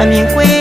Mình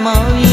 梦。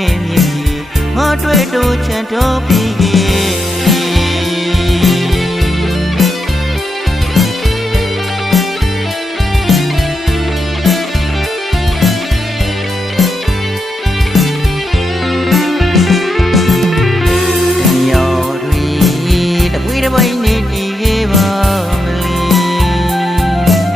နဲ့မြည်ငါတွေ့တို့ချန်တော်ပြီး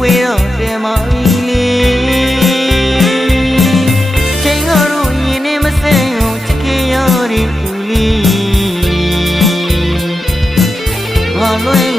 ခွေတော့ပြန်မပြီလေချိန်တော့ရင်နဲ့မစဲအောင်ချစ်ခင်ရတဲ့ဦးလေးဘာလို့